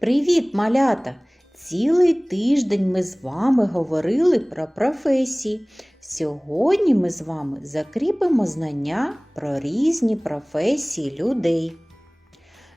Привіт, малята! Цілий тиждень ми з вами говорили про професії. Сьогодні ми з вами закріпимо знання про різні професії людей.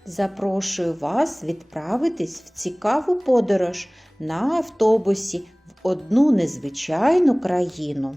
Запрошую вас відправитись в цікаву подорож на автобусі в одну незвичайну країну.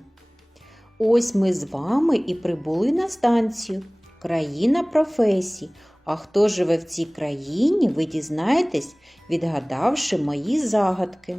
Ось ми з вами і прибули на станцію Країна професій. А хто живе в цій країні, ви дізнаєтесь, відгадавши мої загадки.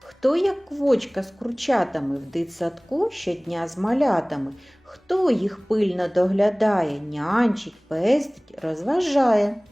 Хто як квочка з курчатами в дитсадку щодня з малятами, хто їх пильно доглядає, нянчить, пестить, розважає?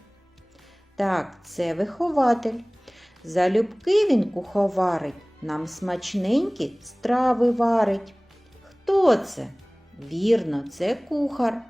Так, це вихователь. Залюбки він куховарить, нам смачненькі страви варить. Хто це? Вірно, це кухар.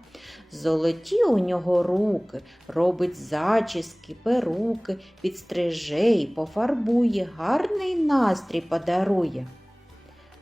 Золоті у нього руки, робить зачіски, перуки, підстриже і пофарбує, гарний настрій подарує.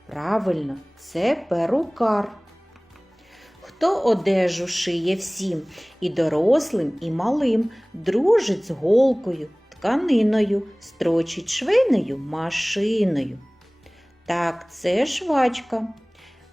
Правильно, це перукар. Хто одежу шиє всім, і дорослим, і малим, дружить з голкою, тканиною, строчить швейною машиною. Так, це швачка.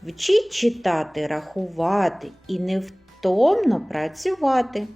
Вчить читати, рахувати і невтомно працювати.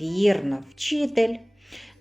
Вірно, вчитель.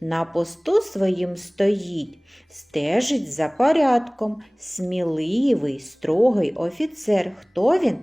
На посту своїм стоїть, стежить за порядком, сміливий, строгий офіцер. Хто він?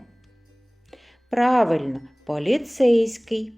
Правильно, поліцейський.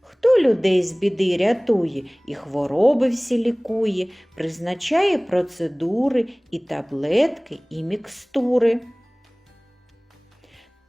Хто людей з біди рятує і хвороби всі лікує, призначає процедури і таблетки, і мікстури.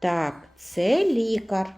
Так, це лікар.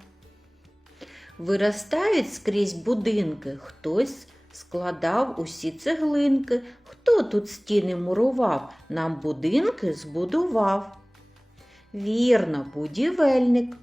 Виростають скрізь будинки, хтось складав усі цеглинки, хто тут стіни мурував, нам будинки збудував. Вірно, будівельник.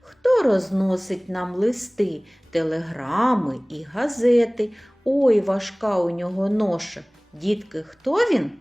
Хто розносить нам листи, телеграми і газети? Ой, важка у нього ноша. Дітки, хто він?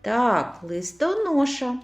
Так, листоноша.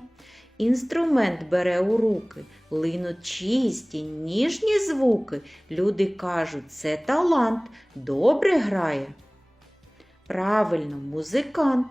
Інструмент бере у руки, линуть чисті, ніжні звуки. Люди кажуть, це талант, добре грає. Правильно, музикант.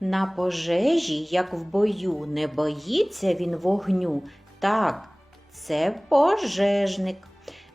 На пожежі, як в бою, не боїться він вогню. Так, це пожежник.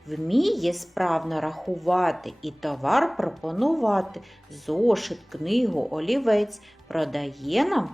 Вміє справно рахувати і товар пропонувати. Зошит, книгу, олівець продає нам?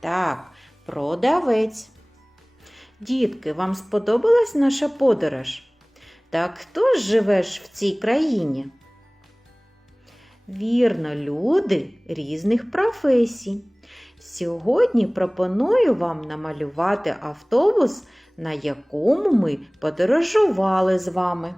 Так, продавець. Дітки, вам сподобалась наша подорож? Так хто ж живеш в цій країні? Вірно, люди різних професій. Сьогодні пропоную вам намалювати автобус, на якому ми подорожували з вами.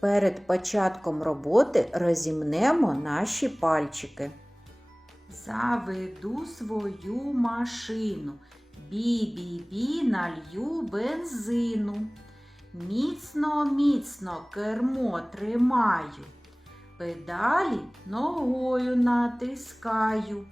Перед початком роботи розімнемо наші пальчики. Заведу свою машину, бі-бі-бі налью бензину. Міцно, міцно кермо тримаю, педалі ногою натискаю.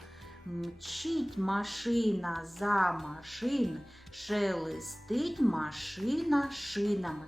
Мчить машина за машин, шелестить машина шинами.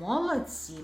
Молодці.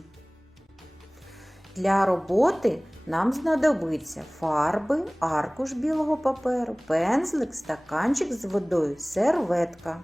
Для роботи нам знадобиться фарби, аркуш білого паперу, пензлик, стаканчик з водою, серветка.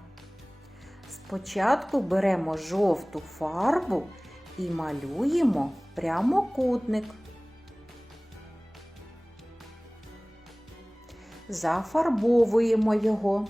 Спочатку беремо жовту фарбу і малюємо прямокутник. Зафарбовуємо його.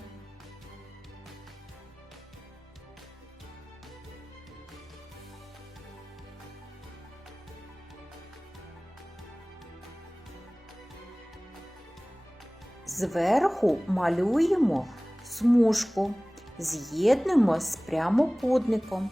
Зверху малюємо смужку, з'єднуємо з прямокутником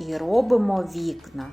і робимо вікна.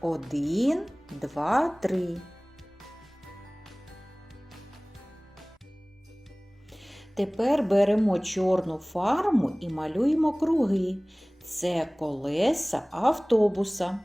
Один, два, три. Тепер беремо чорну фарму і малюємо круги. Це колеса автобуса.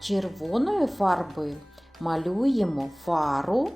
Червоною фарбою малюємо фару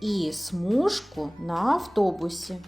і смужку на автобусі.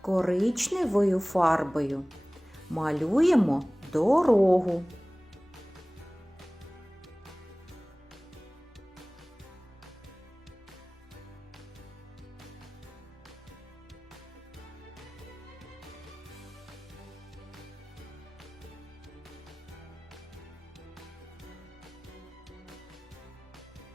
Коричневою фарбою малюємо дорогу.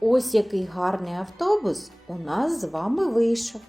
Ось який гарний автобус у нас з вами вийшов.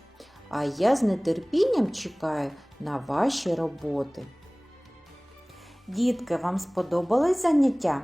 А я з нетерпінням чекаю на ваші роботи. Дітки, вам сподобалось заняття?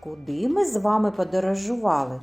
Куди ми з вами подорожували?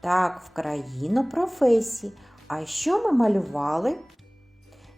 Так, в країну професій. А що ми малювали?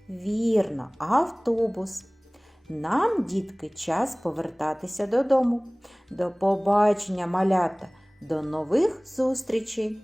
Вірно, автобус. Нам, дітки, час повертатися додому. До побачення, малята! До нових зустрічей!